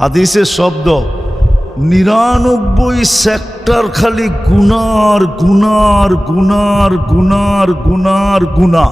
হাদিসের শব্দ, নিরানব্বই সেক্টর খালি গুনার গুনার গুনার গুনার গুনার গুনা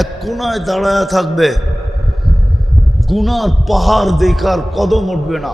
এক কোনায় দাঁড়ায় থাকবে, গুনার পাহাড় দেখার কদম উঠবে না।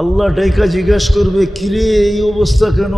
আল্লাহ ডেকা জিজ্ঞেস করবে, কিরে, এই অবস্থা কেন?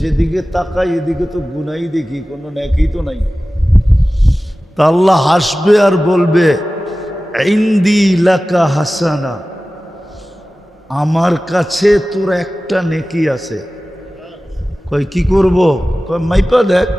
যেদিকে তাকাই, এদিকে তো গুনাই দেখি, কোনো ন্যাকই তো নাই। তা আল্লাহ হাসবে আর বলবে ইন্দি লাকা হাসানা, আমার কাছে তোর একটা নেকি আছে। কই কি করব? কয়, মাইপা দেখ।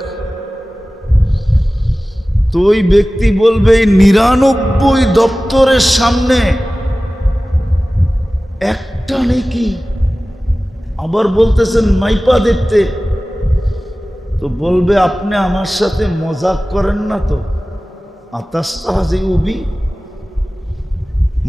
তো ওই ব্যক্তি বলবে নিরানব্বই দপ্তরের সামনে একটা নেকি। আবার বলতেছেন, মাইপা দেখতে। তো বলবে, আপনি আমার সাথে মজাক করেন না তো? আতাস্তাহাজি উবি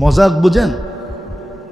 মজাক বুঝেন?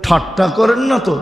ঠাট্টা করেন না তো।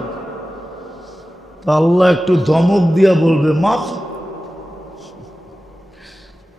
আল্লাহ একটু ধমক দিয়া বলবে, মাফ।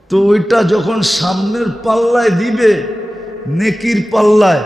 তো ওইটা যখন সামনের পাল্লায় দিবে, নেকির পাল্লায়,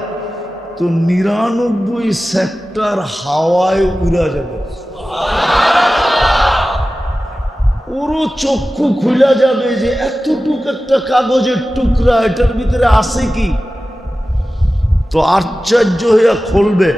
তো নিরানব্বই সেক্টর হাওয়ায় উড়া যাবে। পুরো চক্ষু খুলে যাবে যে এতটুক একটা কাগজের টুকরা, এটার ভিতরে আছে কি? তো আশ্চর্য হইয়া খুলবে।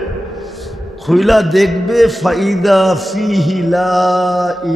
খুইলা দেখবে, ফাইদা ফিহিলা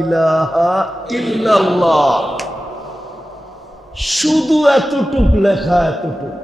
ইলাহা ইল্লাল্লাহ। শুধু এতটুক, লেখা এতটুক।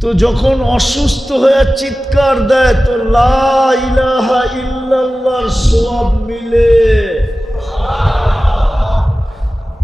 তো যখন অসুস্থ হয়ে চিৎকার দেয়, তো লা ইলাহা ইল্লাল্লাহর সওয়াব মিলে।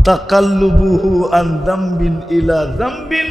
তাকাল্লুবুহু আন দামবিন ইলা দামবিন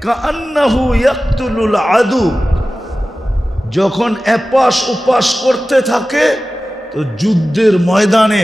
কান্নাহু ইয়াকতুলুল আদু। যখন এপাশ উপাস করতে থাকে, তো যুদ্ধের ময়দানে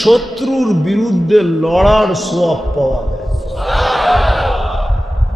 শত্রুর বিরুদ্ধে লড়ার সোয়াব পাওয়া যায়।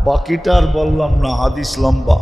বাকিটার বললাম না, হাদিস লম্বা।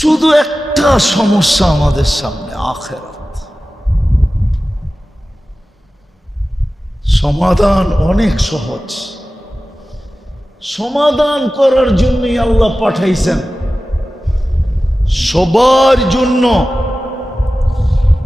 শুধু একটা সমস্যা আমাদের সামনে, আখেরাত। সমাধান অনেক সহজ। সমাধান করার জন্যই আল্লাহ পাঠাইছেন। সবার জন্য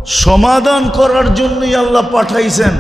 সমাধান করার জন্যই আল্লাহ পাঠাইছেন।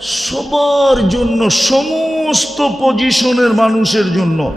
সবার জন্য, সমস্ত পজিশনের মানুষের জন্য।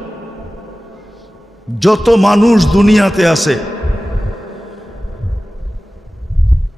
যত মানুষ দুনিয়াতে আছে,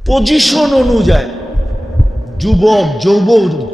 পজিশন অনুযায়ী যুবক যৌবন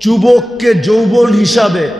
যুবককে যৌবন হিসাবে,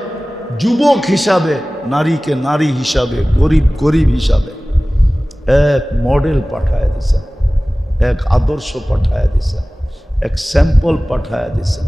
যুবক হিসাবে, নারীকে নারী হিসাবে, গরিব গরিব হিসাবে এক মডেল পাঠায় দিছে, এক আদর্শ পাঠায় দিছে, এক স্যাম্পল পাঠায় দিছে।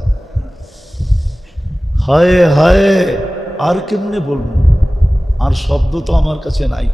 হায় হায়, আর কেমনে বলব? আর শব্দ তো আমার কাছে নাই।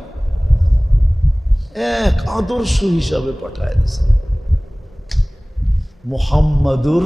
এক আদর্শ হিসাবে পাঠায় দিছে। মোহাম্মদুর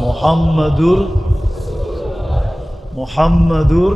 মোহাম্মদুর মোহাম্মদুর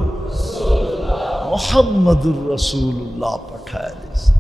মোহাম্মদুর রসুল্লাহ পাঠায় দিছে।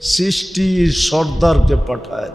সৃষ্টির সর্দারকে পাঠায়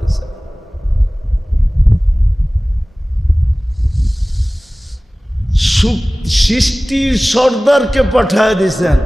সু- সৃষ্টির সর্দারকে পাঠায় দিয়েছেন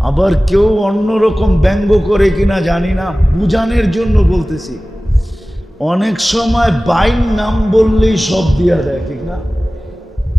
আবার কেউ অন্যরকম ব্যঙ্গ করে কিনা জানি না। বুঝানোর জন্য বলতেছি। অনেক সময় বাইন নাম বললেই সব দিয়া দেয়, ঠিক না?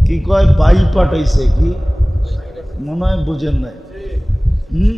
কি কয়? বাই পাঠাইছে কি? মনে হয় বুঝেন নাই। হুম?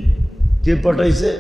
কে পাঠাইছে?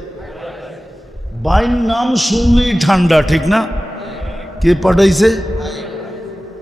বাইন নাম শুনলেই ঠান্ডা, ঠিক না? কে পাঠাইছে?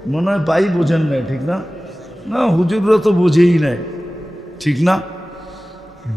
মনে হয় বাই বোঝেন নাই, ঠিক না? না, হুজুররা তো বুঝেই নাই, ঠিক না?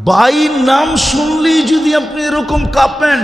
বাইর নাম শুনলেই যদি আপনি এরকম কাঁপেন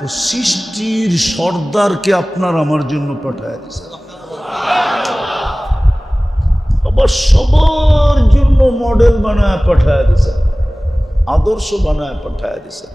তো সৃষ্টির সর্দারকে আপনার আমার জন্য পাঠায় দিছে আবার সবার জন্য মডেল বানায় পাঠায় দিছে আদর্শ বানায় পাঠায় দিছে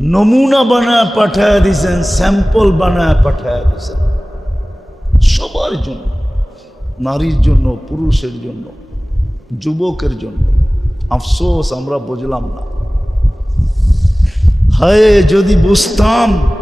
নমুনা বানায় পাঠায় দিছেন স্যাম্পল বানায় পাঠায় দিছেন সবার জন্য, নারীর জন্য, পুরুষের জন্য, যুবকের জন্য। আফসোস, আমরা বুঝলাম না। হায়, যদি বুঝতাম,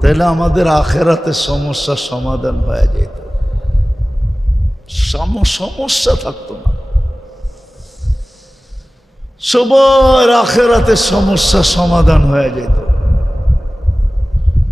তাহলে আমাদের আখেরাতের সমস্যার সমাধান হয়ে যেত। সম- সমস্যা থাকতো না। সবার আখেরাতের সমস্যা সমাধান হয়ে যেত।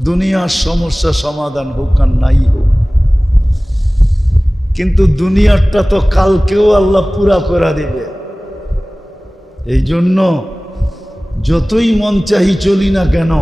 দুনিয়ার সমস্যা সমাধান হোক আর নাই হোক। কিন্তু দুনিয়ারটা তো কালকেও আল্লাহ পুরা করে দিবে। এই জন্য যতই মন চাহি চলি না কেন,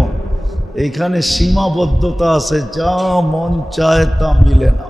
এখানে সীমাবদ্ধতা আছে, যা মন চায় তা মিলে না।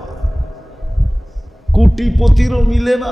কোটিপতিরও মিলে না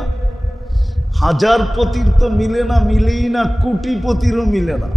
হাজার পতির তো মিলে না, মিলেই না কোটিপতিরও মিলে না।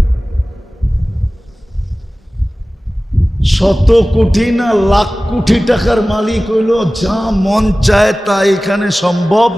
শত কোটি না লাখ কোটি টাকার মালিক হইল, যা মন চায় তা এখানে সম্ভব?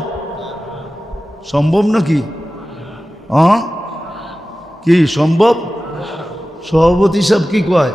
সম্ভব নাকি? হ্যাঁ কি, সম্ভব? সভাপতি সাহেব কি কয়?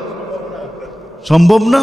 সম্ভব না?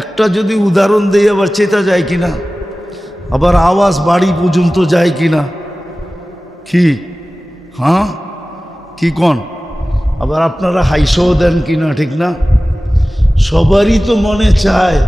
একটা যদি উদাহরণ দিয়ে আবার চেতা যায় কিনা? আবার আওয়াজ বাড়ি পর্যন্ত যায় কিনা? কি? হ্যাঁ? কি কন? আবার আপনারা হাইসও দেন কিনা, ঠিক না? সবারই তো মনে চায়,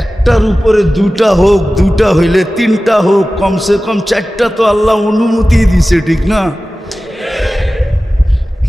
একটার উপরে দুটা হোক, দুটা হইলে তিনটা হোক, কমসে কম চারটা তো আল্লাহ অনুমতি দিছে, ঠিক না?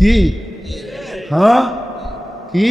কি? হ্যাঁ? কি?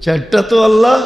চারটা তো আল্লাহ।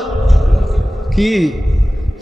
কি?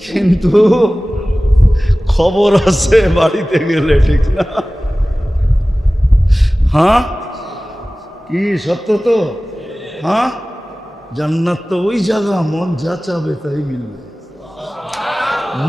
কিন্তু খবর আছে বাড়িতে গেলে, ঠিক না? হ্যাঁ? কি সত্য তো? হ্যাঁ? জান্নাত তো ওই জায়গা, মন যা চাবে তাই মিলবে।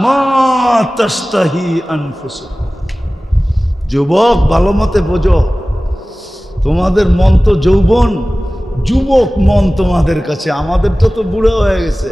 মা তাস্তাহি আনফুসুকুম যুবক, ভালো মতে বোঝো। তোমাদের মন তো যৌবন, যুবক মন তোমাদের কাছে আমাদেরটা তো বুড়ো হয়ে গেছে।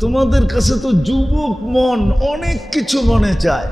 তোমাদের কাছে তো যুবক মন, অনেক কিছু মনে চায়।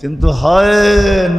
কিন্তু হয়,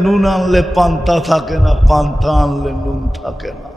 নুন আনলে পান্তা থাকে না, পান্তা আনলে নুন থাকে না।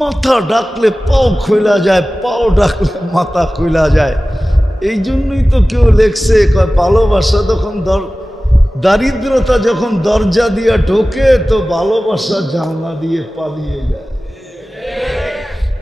মাথা ডাকলে পাও খোলা যায়, পাও ডাকলে মাথা খোলা যায়। এই জন্যই তো কেউ লেখছে ভালোবাসা তখন দর দারিদ্রতা যখন দরজা দিয়ে ঢোকে, তো ভালোবাসা জানলা দিয়ে পালিয়ে যায়।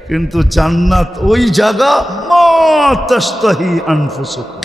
কিন্তু জান্নাত ওই জায়গা মাতাস্তাহি আনফুসুকুম।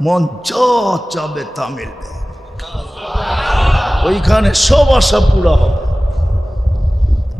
মন চাবে তা মিলবে। ওইখানে সব আশা পুরা হবে।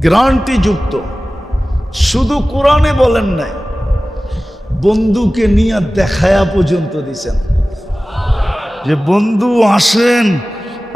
গ্রান্টি যুক্ত। শুধু কোরআনে বলেন নাই, বন্ধুকে নিয়ে দেখায়া পর্যন্ত দিছেন। যে বন্ধু আসেন,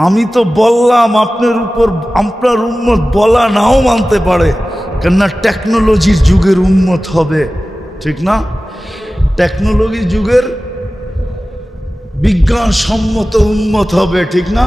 আমি তো বললাম আপনার উপর, আপনার উন্মত বলা নাও মানতে পারে, কেননা টেকনোলজির যুগের উন্মত হবে, ঠিক না? টেকনোলজি যুগের বিজ্ঞান সম্মত উন্মত হবে, ঠিক না?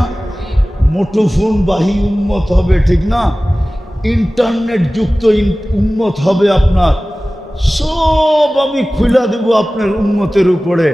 মোটোফোন বাহী উন্মত হবে, ঠিক না? ইন্টারনেট যুক্ত উন্মত হবে আপনার। সব আমি খুলে দেব আপনার উন্মতের উপরে।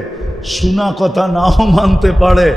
শোনা কথা নাও মানতে পারে,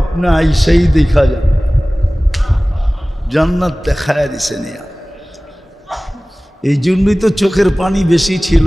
আপনি আইসেই দেখা যান। জান্নাত দেখায় দিছে নিয়া। এই জন্যই তো চোখের পানি বেশি ছিল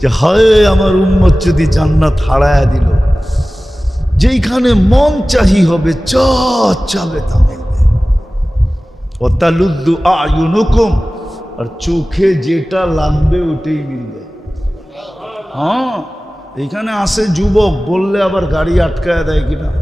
যে, হয়, আমার উন্মত যদি জান্নাত হারায় দিল। যেইখানে মন চাহি হবে চ চাবে তা মিলবে অতালুদ্দু আয়ুনুকুম, আর চোখে যেটা লাগবে ওটাই মিলবে। হ্যাঁ। এইখানে আসে যুবক, বললে আবার গাড়ি আটকায় দেয় কিনা?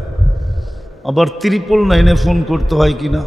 আবার ত্রিপল নাইনে ফোন করতে হয় কিনা?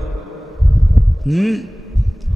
হুম?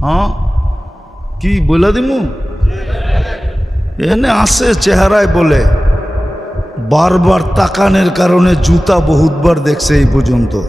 হ্যাঁ? কি বলে দিমু? এখানে আসে চেহারায় বলে, বারবার তাকানের কারণে জুতা বহুতবার দেখছে এই পর্যন্ত।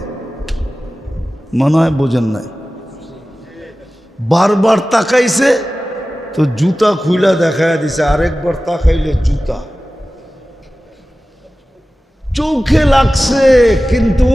মনে হয় বোঝেন নাই। বারবার তাকাইছে, তো জুতা খুইলা দেখা দিছে, আরেকবার তাকাইলে জুতা। চোখে লাগছে, কিন্তু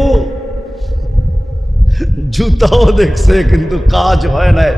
জুতাও দেখছে, কিন্তু কাজ হয় নাই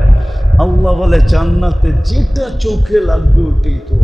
আল্লাহ বলে, জান্নাতে যেটা চোখে লাগবে ওটাই তো।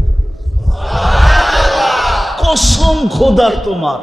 কসম খোদার তোমার,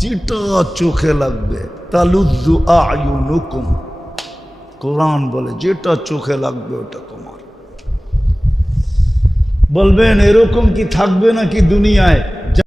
যেটা চোখে লাগবে, তালুদ্দু আয়ুনুকুম। কোরআন বলে, যেটা চোখে লাগবে ওটা তোমার। বলবেন, এরকম কি থাকবে নাকি দুনিয়ায়?